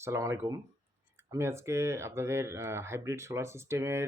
আসসালামু আলাইকুম। আমি আজকে আপনাদের হাইব্রিড সোলার সিস্টেমের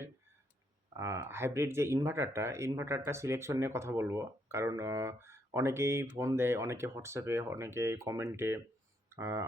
হাইব্রিড যে ইনভার্টারটা ইনভার্টারটা সিলেকশন নিয়ে কথা বলব। কারণ অনেকেই ফোন দেয়, অনেকে হোয়াটসঅ্যাপে অনেকে কমেন্টে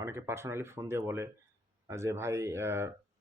অনেকে পার্সোনালি ফোন দিয়ে বলে যে ভাই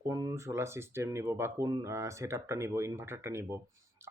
কোন সোলার সিস্টেম নিব বা কোন সেট আপটা নিব ইনভার্টারটা নিব?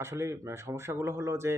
আসলে সমস্যাগুলো হলো যে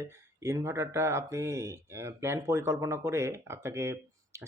ইনভার্টারটা আপনি প্ল্যান পরিকল্পনা করে আপনাকে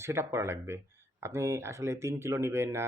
সেট আপ করা লাগবে। আপনি আসলে তিন কিলো নেবেন না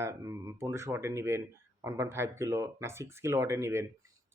পনেরোশো ওয়াটের নেবেন ওয়ান পয়েন্ট ফাইভ কিলো না সিক্স কিলো ওয়াটের নেবেন।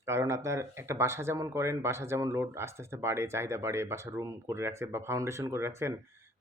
কারণ আপনার একটা বাসা যেমন করেন, বাসা যেমন লোড আস্তে আস্তে বাড়ে, চাহিদা বাড়ে, বাসার রুম করে রাখছেন বা ফাউন্ডেশন করে রাখছেন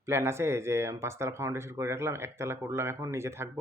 প্ল্যান আছে যে পাঁচতলা ফাউন্ডেশন করে রাখলাম, একতলা করলাম, এখন নিজে থাকব,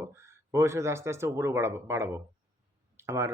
ভবিষ্যতে আস্তে আস্তে উপরেও বাড়াবো বাড়াবো। আমার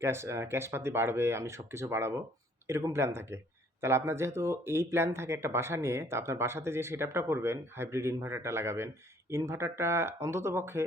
ক্যাশ ক্যাশপাতি বাড়বে, আমি সব কিছু বাড়াবো, এরকম প্ল্যান থাকে। তাহলে আপনার যেহেতু এই প্ল্যান থাকে একটা বাসা নিয়ে, তো আপনার বাসাতে যে সেট আপটা করবেন হাইব্রিড ইনভার্টারটা লাগাবেন ইনভার্টারটা অন্ততপক্ষে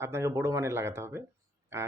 আপনাকে বড় মানের লাগাতে হবে।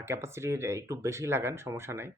ক্যাপাসিটির একটু বেশি লাগান, সমস্যা নাই।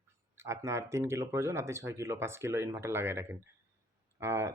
আপনার তিন কিলো প্রয়োজন, আপনি ছয় কিলো, পাঁচ কিলো ইনভার্টার লাগাই রাখেন।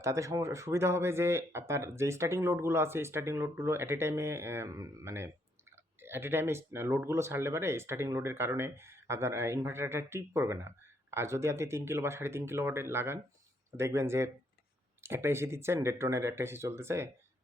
তাতে সমস্যা সুবিধা হবে যে আপনার যে স্টার্টিং লোডগুলো আছে স্টার্টিং লোডগুলো অ্যাট এ টাইমে মানে অ্যাট এ টাইমে লোডগুলো ছাড়লে পারে স্টার্টিং লোডের কারণে আপনার ইনভার্টারটা ট্রিপ করবে না। আর যদি আপনি তিন কিলো বা সাড়ে তিন কিলো ওয়াটের লাগান দেখবেন যে একটা এসি দিচ্ছেন দেড় টনের একটা এসি চলতেছে,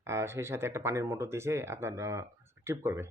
আর সেই সাথে একটা পানির মোটর দিছে, আপনার ট্রিপ করবে।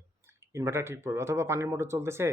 ইনভার্টার ট্রিপ করবে, অথবা পানির মোটর চলতেছে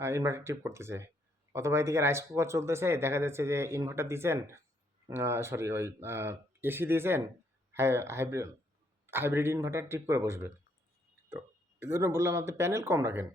ইনভার্টার ট্রিপ করতেছে। অথবা এদিকে রাইস কুকার চলতেছে, দেখা যাচ্ছে যে ইনভার্টার দিয়েছেন সরি ওই এসি দিয়েছেন হাইব্রিড হাইব্রিড ইনভার্টার ট্রিপ করে বসবে। তো এই জন্য বললাম, আপনি প্যানেল কম রাখেন।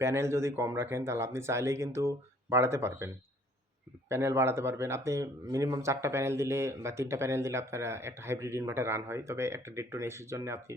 প্যানেল যদি কম রাখেন, তাহলে আপনি চাইলেই কিন্তু বাড়াতে পারবেন। প্যানেল বাড়াতে পারবেন। আপনি মিনিমাম চারটা প্যানেল দিলে বা তিনটা প্যানেল দিলে আপনার একটা হাইব্রিড ইনভার্টার রান হয়। তবে একটা দেড় টন এসির জন্য আপনি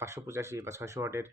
পাঁচশো পঁচাশি বা ছয়শো ওয়াটের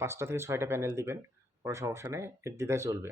পাঁচটা থেকে ছয়টা প্যানেল দিবেন, কোনো সমস্যা নেই নির্দ্বিধায় চলবে।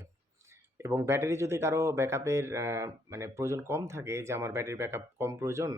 এবং ব্যাটারি যদি কারও ব্যাকআপের মানে প্রয়োজন কম থাকে, যে আমার ব্যাটারি ব্যাকআপ কম প্রয়োজন,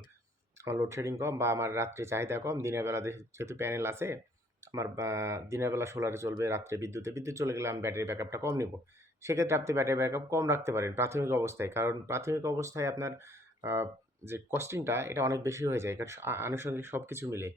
আমার লোডশেডিং কম বা আমার রাত্রে চাহিদা কম, দিনের বেলাতে যেহেতু প্যানেল আছে আমার দিনের বেলা সোলারে চলবে, রাত্রে বিদ্যুতে বিদ্যুৎ চলে গেলে আমি ব্যাটারি ব্যাকআপটা কম নিব। সেক্ষেত্রে আপনি ব্যাটারি ব্যাকআপ কম রাখতে পারেন প্রাথমিক অবস্থায়। কারণ প্রাথমিক অবস্থায় আপনার যে কস্টিংটা এটা অনেক বেশি হয়ে যায়। কারণ আনুষঙ্গিক সব কিছু মিলে।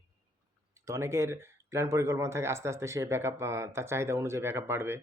তো অনেকের প্ল্যান পরিকল্পনা থাকে, আস্তে আস্তে সে ব্যাকআপ তার চাহিদা অনুযায়ী ব্যাকআপ বাড়বে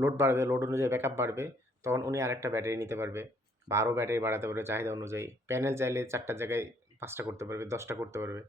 লোড বাড়বে লোড অনুযায়ী ব্যাকআপ বাড়বে, তখন উনি আরেকটা ব্যাটারি নিতে পারবে বা আরও ব্যাটারি বাড়াতে পারবে চাহিদা অনুযায়ী। প্যানেল চাইলে চারটার জায়গায় পাঁচটা করতে পারবে, দশটা করতে পারবে।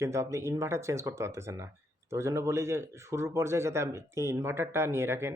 কিন্তু আপনি ইনভার্টার চেঞ্জ করতে পারতেছেন না। তো ওই জন্য বলি যে শুরুর পর্যায়ে যাতে আপনি ইনভার্টারটা নিয়ে রাখেন।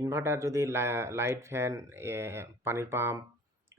ইনভার্টার যদি লাইট ফ্যান পানির pump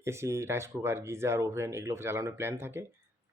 AC rice cooker geyser oven এগুলো চালানোর প্ল্যান থাকে,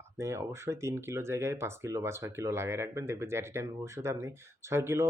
আপনি অবশ্যই তিন কিলো জায়গায় পাঁচ কিলো বা ছয় কিলো লাগিয়ে রাখবেন। দেখবেন যে অ্যাট এ টাইম ভবিষ্যতে আপনি ছয় কিলো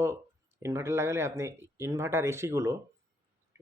ইনভার্টার লাগালে আপনি ইনভার্টার এসিগুলো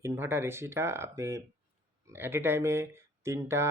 ইনভার্টার এসিটা আপনি অ্যাট এ টাইমে তিনটা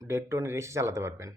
দেড় টনের এসি চালাতে পারবেন।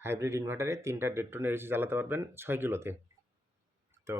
হাইব্রিড ইনভার্টারে তিনটা দেড় টনের এসি চালাতে পারবেন ছয় কিলোতে। তো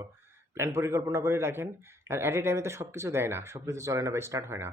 প্ল্যান পরিকল্পনা করে রাখেন। আর অ্যাট এ টাইমে তো সব কিছু দেয় না সব কিছু চলে না বা স্টার্ট হয় না।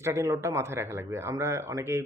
স্টার্টিং লোডটা মাথায় রাখা লাগবে। আমরা অনেকেই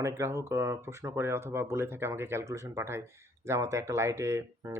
অনেক গ্রাহক প্রশ্ন করে অথবা বলে থাকে, আমাকে ক্যালকুলেশন পাঠায় যে আমার একটা লাইটে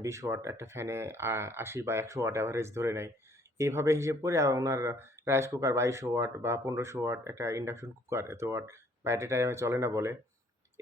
বিশ ওয়াট একটা ফ্যানে আশি বা একশো ওয়াট অ্যাভারেজ ধরে নেয়। এইভাবে হিসেব করে ওনার রাইস কুকার বাইশশো ওয়াট বা পনেরোশো ওয়াট একটা ইন্ডাকশন কুকার এত ওয়াট বা অ্যাট এ টাইমে চলে না বলে।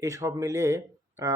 এই সব মিলিয়ে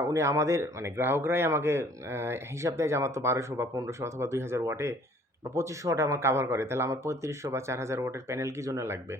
উনি আমাদের মানে গ্রাহকরাই আমাকে হিসাব দেয় যে আমার তো বারোশো বা পনেরোশো অথবা দুই হাজার ওয়াটে বা পঁচিশশো ওয়াট আমার কাভার করে। তাহলে আমার পঁয়ত্রিশশো বা চার হাজার ওয়াটের প্যানেল কী জন্য লাগবে?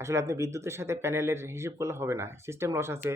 আসলে আপনি বিদ্যুতের সাথে প্যানেলের হিসেব করলে হবে না। সিস্টেম লস আছে,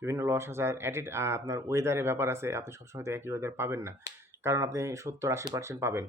বিভিন্ন লস আছে, আর অ্যাট আপনার ওয়েদারের ব্যাপার আছে, আপনি সবসময় তো একই ওয়েদার পাবেন না। কারণ আপনি সত্তর আশি পার্সেন্ট পাবেন।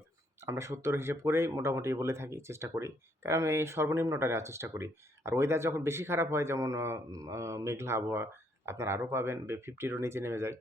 আমরা সত্তর হিসেব করেই মোটামুটি বলে থাকি, চেষ্টা করি। কারণ আমি সর্বনিম্নটা নেওয়ার চেষ্টা করি। আর ওয়েদার যখন বেশি খারাপ হয়, যেমন মেঘলা আবহাওয়া আপনার আরও পাবেন ফিফটিরও নিচে নেমে যায়।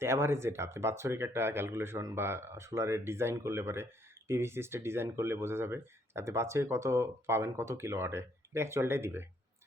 তো অ্যাভারেজ যেটা, আপনি বাৎসরিক একটা ক্যালকুলেশন বা সোলারের ডিজাইন করলে পারে পিভি সিস্টেম ডিজাইন করলে বোঝা যাবে আপনি বাৎসরিক কত পাবেন, কত কিলো ওয়াটে এটা অ্যাকচুয়ালটাই দিবে।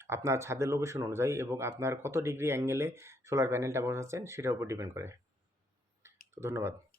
আপনার ছাদের লোকেশন অনুযায়ী এবং আপনার কত ডিগ্রি অ্যাঙ্গেলে সোলার প্যানেলটা বসাচ্ছেন, সেটার উপর ডিপেন্ড করে। তো ধন্যবাদ।